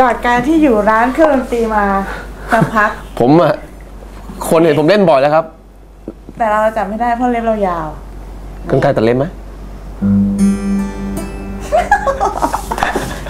จากการที่อยู่ร้านเครื่องดนตรีมาสักพัก ผมอะคนเห็นผมเล่นบ่อยแล้วครับ แต่เราจับไม่ได้เพราะเล็บเรายาวกันไกลตัดเล็บไหม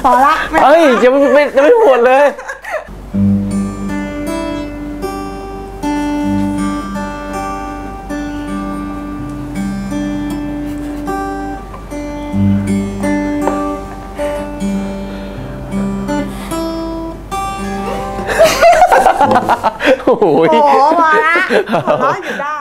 พอละไม่เอ้ยจะไม่ไม่จะไม่หมดเลย โอ้โหโอ้โหพอละหัวเราะอยู่ได้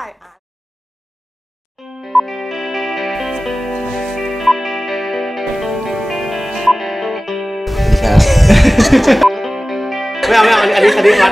ไม่เอาไม่เอาอันนี้อันนี้อันนี้คัด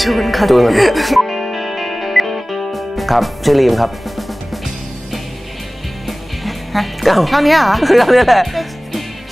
ชูนก่อนตูนก่อนครับชื่อรีมครับเอ้าเท่านี้เหรอคือเท่านี้แหละ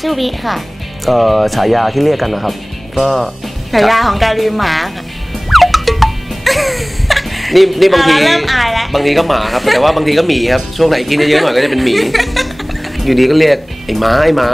ชื่อวิค่ะ เอ่อฉายาที่เรียกกันนะครับ ก็ฉายาของการีหมาค่ะ นี่นี่บางทีอะเริ่มอายแล้ว บางทีก็หมาครับ แต่ว่าบางทีก็หมีครับ ช่วงไหนกินเยอะๆหน่อยก็จะเป็นหมี อยู่ดีก็เรียกไอ้หม้าไอ้หม้า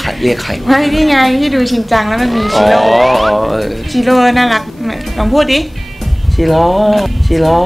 ใครเรียกใครวะไม่นี่ไงที่ดูชินจังแล้วมันมีอ๋ชิอโร่อ๋อเออชิโร่น่ารักลองพูดดิ ชิล้อชิล้อ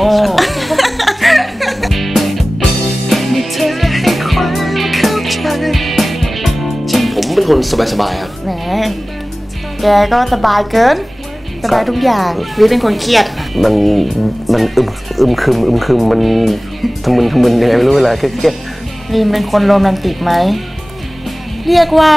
ผมเป็นคนสบายๆครับ แหม แกก็สบายเกิน สบายทุกอย่างวิเป็นคนเครียดค่ะมันมันอึมอึมครึมอึมครึมมันทะมึนทะมึนยังไงไม่รู้เวลาเครียดรีมเป็นคนโรแมนติกไหมเรียกว่า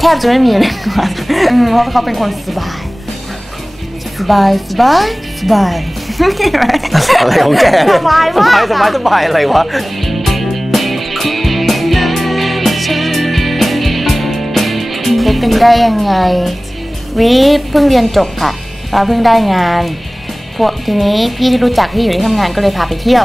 แทบจะไม่มีเลยกว่าอืมเพราะเขาเป็นคนสบาย สบายสบายสบายเห็นไหมๆอะไรของแกเนี่สบายมากสบายสบายอะไรวะเล็กเป็นได้ยังไง วิเพิ่งเรียนจบค่ะเราเพิ่งได้งาน พวกทีนี้พี่ที่รู้จักที่อยู่ที่ทำงานก็เลยพาไปเที่ยว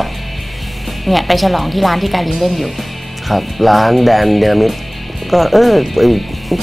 เนี่ยไปฉลองที่ร้านที่การลินเล่นอยู่ ครับ ร้านแดนเดนามิดก็เออไอ้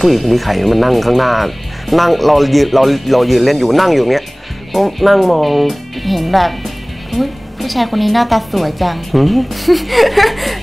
ผู้หญิงคนนี้ใครมันนั่งข้างหน้า นั่งเรายืนเราเรายืนเล่นอยู่นั่งอยู่เนี้ยก็นั่งมองเห็นแบบอุ๊ยผู้ชายคนนี้หน้าตาสวยจังหืม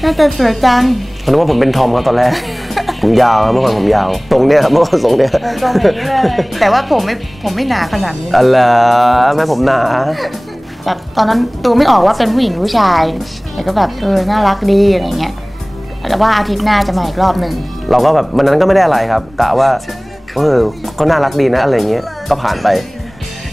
หน้าตาสวยจังผม นึกว่าผมเป็นทอมครับตอนแรก ผมยาวครับเมื่อก่อนผมยาว ตรงเนี้ยครับเมื่อก่อนทรงเนี้ยตรงนี้เลย แต่ว่าผมไม่ผมไม่หนาขนาดนี้อะไรแม่ผมหนาแบบตอนนั้นดูไม่ออกว่าเป็นผู้หญิงหรือผู้ชายแต่ก็แบบเออน่ารักดีอะไรเงี้ยแต่ว่าอาทิตย์หน้าจะมาอีกรอบหนึ่งเราก็แบบวันนั้นก็ไม่ได้อะไรครับกะว่าเออก็น่ารักดีนะอะไรเงี้ยก็ผ่านไป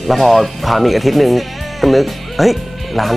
แล้วพอผ่านมาอีกอาทิตย์หนึ่งก็นึกเฮ้ยร้าน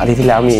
อาทิตย์ที่แล้วมี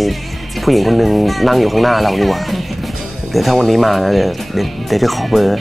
ผู้หญิงคนหนึ่งนั่งอยู่ข้างหน้าเราดีกว่าเดี๋ยวถ้าวันนี้มานะเดี๋ยวเดี๋ยวเดี๋ยวจะขอเบอร์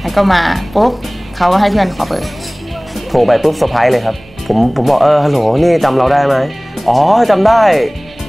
แล้วก็มาปุ๊บเขาก็ให้เพื่อนขอเบอร์ โทรไปปุ๊บเซอร์ไพรส์เลยครับ ผมผมบอกเออฮัลโหลนี่จำเราได้ไหมอ๋อจำได้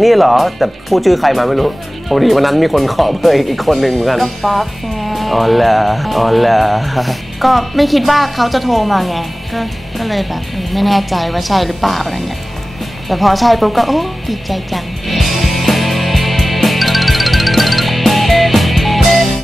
นี่เหรอ แต่พูดชื่อใครมาไม่รู้พอดีวันนั้นมีคนขอเบอร์อีกคนหนึ่งเหมือนกันก็ป๊อปไงอ๋อเหรออ๋อเหรอก็ไม่คิดว่าเขาจะโทรมาไงก็ก็เลยแบบเออไม่แน่ใจว่าใช่หรือเปล่าอะไรเงี้ยแต่พอใช่ปุ๊บก็โอ้ดีใจจัง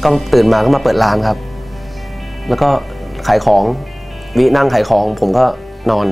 ก็ตื่นมาก็มาเปิดร้านครับ แล้วก็ขายของวินั่งขายของ ผมก็นอน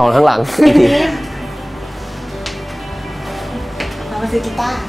นอนข้างหลังอีกทีเรามาซื้อกีตาร์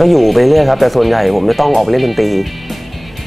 ก็อยู่ไปเรื่อยครับ แต่ส่วนใหญ่ผมจะต้องออกไปเล่นดนตรี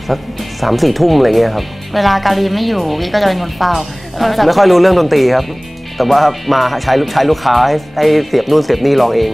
สักสามสี่ทุ่มอะไรเงี้ยครับ เวลาเกาหลีไม่อยู่วิก็จะเป็นคนเฝ้าโทรศัพท์ไม่ค่อยรู้เรื่องดนตรีครับ แต่ว่ามาใช้ใช้ลูกค้าให้ให้เสียบนู่นเสียบนี่ลองเอง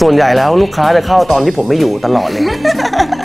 ส่วนใหญ่แล้วลูกค้าจะเข้าตอนที่ผมไม่อยู่ตลอดเลย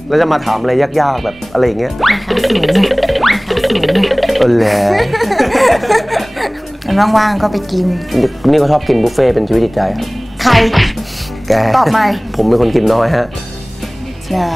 แล้วจะมาถามอะไรยากๆแบบอะไรอย่างเงี้ยราคาสวยเนี่ยราคาสวยเนี่ยเออแหละแล้วว่างๆก็ไปกิน นี่ก็ชอบกินบุฟเฟ่ต์เป็นชีวิตจิตใจครับ ใคร แกตอบมาผมเป็นคนกินน้อยฮะนะ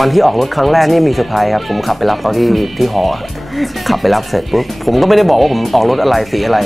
วันที่ออกรถครั้งแรกนี่มีเซอร์ไพรส์ครับ ผมขับไปรับเขาที่ที่หอครับ ขับไปรับเสร็จปุ๊บผมก็ไม่ได้บอกว่าผมออกรถอะไรสีอะไร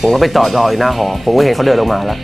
ผมก็ไปจอดรออยู่หน้าหอ ผมก็เห็นเขาเดินลงมาแล้ว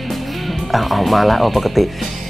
อ้าวเอามาแล้วเอาปกติ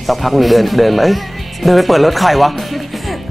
สักพักหนึงเดินเดินมาเอ้ยเดินไปเปิดรถใครวะ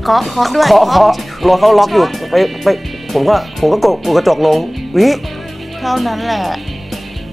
เคาะเคาะด้วยเคาะเคาะรถเขาล็อกอยู่ไปไปผมก็ผมก็กดกดกระจกลงวิเท่านั้นแหละ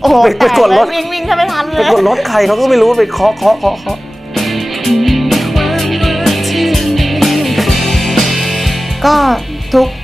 โอ้โหไปไปกดรถแตแล้ววิ่งวิ่งแทบไม่ทันเลไปยกดรถใครเขาก็ไม่รู้ไปเคาะเคาะเคาะเคาะ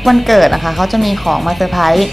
วันเกิดนะคะเขาจะมีของมาเซอร์ไพรส์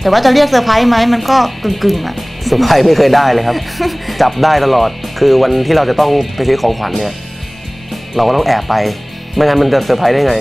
แต่ว่าจะเรียกเซอร์ไพรส์ไหมมันก็กึ่งๆอะเซอร์ไพรส์ไม่เคยได้เลยครับ จับได้ตลอดคือวันที่เราจะต้องไปซื้อของขวัญเนี่ย เราก็ต้องแอบไป ไม่งั้นมันจะเซอร์ไพรส์ได้ไง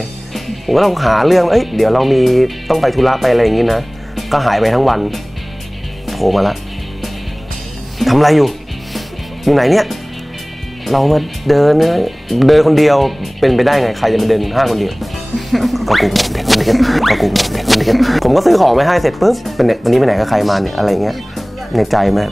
ผมก็ต้องหาเรื่องเอ้ยเดี๋ยวเรามีต้องไปธุระไปอะไรอย่างงี้นะก็หายไปทั้งวันโผล่มาละทำอะไรอยู่ อยู่ไหนเนี่ยเรามาเดินนะเดินคนเดียวเป็นไปได้ไงใครจะมาเดินห้างคนเดียว ก็กูเด็กคนเดียวก็กูเด็กคนเดียวผมก็ซื้อของไปให้เสร็จปุ๊บเป็นเนี่ยวันนี้ไปไหนกับใครมาเนี่ยอะไรเงี้ยในใจแม่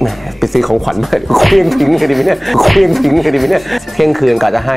แหมไปซื้อของขวัญมาเคลี้ยงทิ้งเลยดีไหมเนี่ยเคลี้ยงทิ้งเลยดีไหมเนี่ยเที่ยงคืนกะจะให้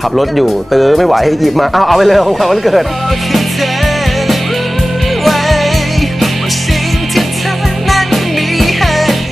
ขับรถอยู่เตื้อไม่ไหวหยิบมาเอาเอาไปเลยของขวัญวันเกิด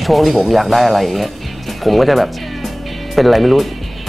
ช่วงที่ผมอยากได้อะไรอย่างเงี้ยผมก็จะแบบเป็นอะไรไม่รู้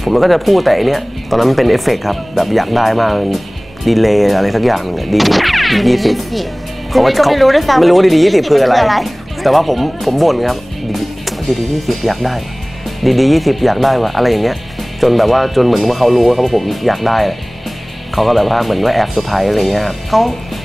ผมก็จะพูดแต่อันเนี้ย ตอนนั้นมันเป็นเอฟเฟกต์ครับ แบบอยากได้มากดีเลย์อะไรสักอย่างหนึงอะดีดียี่สิบเขาก็ไม่รู้ด้วยซ้ำไม่รู้ดีดียี่สิบคืออะไรมันคืออะไรแต่ว่าผมผมบ่นครับดีดีดียี่สิบอยากได้ว่ะดีดียี่สิบอยากได้ว่ะอะไรอย่างเงี้ย จนแบบว่าจนเหมือนว่าเขารู้ครับว่าผมอยากได้แหละเขาก็แบบว่าเหมือนว่าแอบเซอร์ไพรส์อะไรเงี้ยครับเขา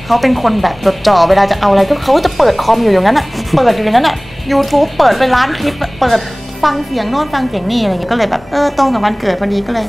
เขาเป็นคนแบบจดจ่อเวลาจะเอาอะไรก็เขาจะเปิดคอมอยู่อย่างนั้นอะเปิดอยู่อย่างนั้นอะ YouTube เปิดเป็นร้านคลิปอะเปิดฟังเสียงโน้นฟังเสียงนี่อะไรเงี้ยก็เลยแบบเออตรงกับวันเกิดพอดีก็เลย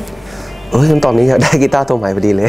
เอ้ยตอนนี้อยากได้กีตาร์ตัวใหม่พอดีเลย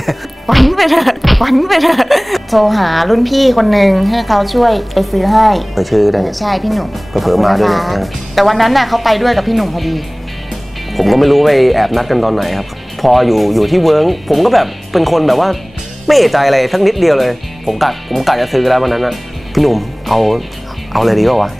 ฝันไปเถอะฝันไปเถอะโทรหารุ่นพี่คนหนึ่งให้เขาช่วยไปซื้อให้เปิดชื่อได้เนี่ย ใช่พี่หนุ่มเผลอๆมาด้วยเนี่ยขอบคุณเออนะคะแต่วันนั้นน่ะเขาไปด้วยกับพี่หนุ่มพอดี ผมก็ไม่รู้ไปแอบนัดกันตอนไหนครับ พออยู่อยู่ที่เวิร์กผมก็แบบเป็นคนแบบว่าไม่เอะใจอะไรสักนิดเดียวเลย ผมกะผมกะจะซื้อแล้ววันนั้นนะพี่หนุ่มเอาเอาเลยดีกว่าวะ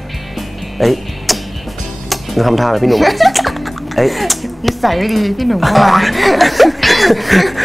เอ้ยนึกทำท่าไหมพี่หนุ่ม เอ้ยนิสัยไม่ดีพี่หนุ่มเข้ามา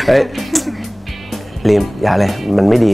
เฮ้ยลิมอย่าเลย มันไม่ดี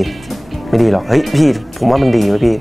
ไม่ดีหรอกเฮ้ยพี่ผมว่ามันดีเว้ยพี่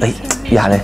เฮ้ยอย่าเลย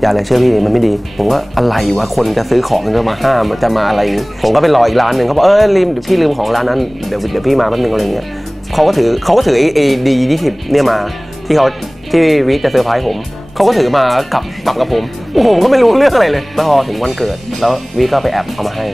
อย่าเลยเชื่อพี่มันไม่ดี ผมก็อะไรวะคนจะซื้อของจะมาห้ามจะมาอะไรอย่างงี้ผมก็ไปรออีกร้านหนึ่งเขาบอกเออลิมเดี๋ยวพี่ลืมของร้านนั้นเดี๋ยวเดี๋ยวพี่มาแป๊บนึงอะไรเงี้ยเขาก็ถือเขาก็ถือไอ้ไอ้ดียี่สิบเนี่ยมา ที่เขาที่วิจะเซอร์ไพรส์ผม เขาก็ถือมากลับกลับกับผมโอ้โหผมก็ไม่รู้เรื่องอะไรเลยแล้วพอถึงวันเกิด แล้ววิก็ไปแอบเอามาให้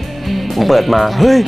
ผมเปิดมาเฮ้ย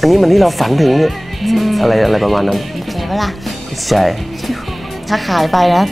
อันนี้มันที่เราฝันถึงเนี่ยอะไรอะไรประมาณนั้นดีใจปะล่ะใช่ถ้าขายไปนะ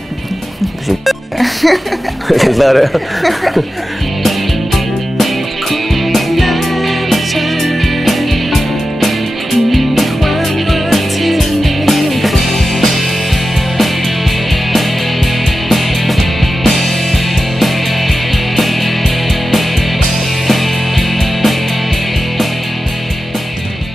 เซ็นเซอร์ด้วย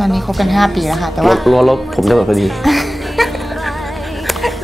ตอนนี้คบกัน 5 ปีแล้วค่ะ แต่รว่าถรัวรถผมจะหมดพอดี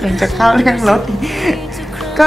ยังจะเข้าเรื่องรถอีกก็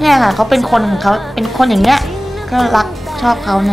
เนี่ยค่ะเขาเป็นคนของเขาเป็นคนอย่างเงี้ย ก็รักชอบเขาใน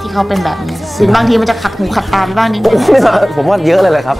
ที่เขาเป็นแบบนี้ถึงบางทีมันจะขัดหูขัดตาไปบ้างนิดนึงผมว่าเยอะเลยแหละครับ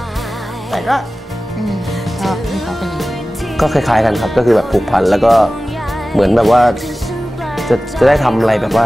แต่ก็อืมชอบที่เขาเป็นอย่างนี้ก็คล้ายๆกันครับ ก็คือแบบผูกพันแล้วก็เหมือนแบบว่าจะจะได้ทำอะไรแบบว่า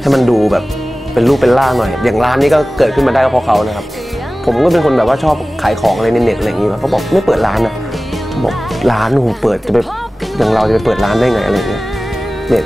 ให้มันดูแบบ เป็นรูปเป็นร่างหน่อย อย่างร้านนี้ก็เกิดขึ้นมาได้ก็เพราะเขานะครับ ผมก็เป็นคนแบบว่าชอบขายของอะไรในเน็ตอะไรอย่างงี้เขาบอกไม่เปิดร้านนะผมบอกร้านผมเปิดจะไปอย่างเราจะไปเปิดร้านได้ไงอะไรอย่างเงี้ยเน็ต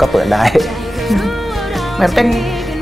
ก็เปิดได้ เหมือนเป็น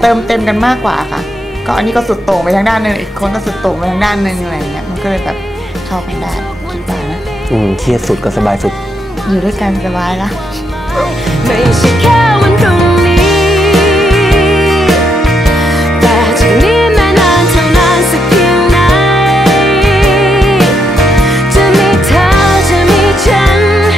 เติมเต็มกันมากกว่าค่ะ ก็อันนี้ก็สุดโต่งไปทางด้านหนึ่งอีกคนก็สุดโต่งไปทางด้านหนึ่งอะไรอย่างเงี้ยมันก็เลยแบบเข้ากันได้คิดว่านะอืมเครียดสุดกับสบายสุด อยู่ด้วยกันสบายละ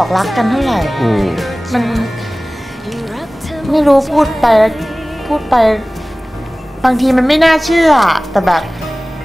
บอกรักกันเท่าไหร่ อืมมันไม่รู้พูดไปพูดไป บางทีมันไม่น่าเชื่อ แต่แบบ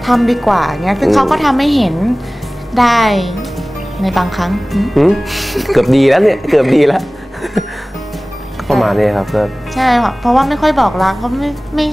ทำดีกว่าเงี้ยซึ่งอืมเขาก็ทำให้เห็นได้ในบางครั้งอืมหืมเกือบดีแล้วเนี่ย เกือบดีแล้ว ก็ประมาณนี้ครับก็ใช่ค่ะเพราะว่าไม่ค่อยบอกรักเพราะไม่ไม่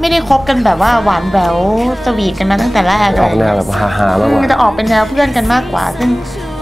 ไม่ได้คบกันแบบว่าหวานแหววสวีทกันมาตั้งแต่แรกออกแนวแบบฮาๆมากกมันว่าจะออกเป็นแนวเพื่อนกันมากกว่า ซึ่ง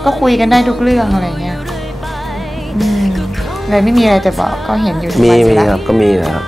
ก็คุยกันได้ทุกเรื่องอะไรเงี้ยอืมเลยไม่มีอะไรจะบอกก็เห็นอยู่ทุกมีวันมีอยู่แล้วครับก็มีนะครับ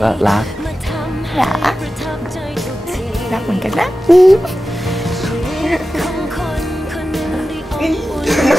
ก็รักรักรักเหมือนกันนะ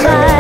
ใจและ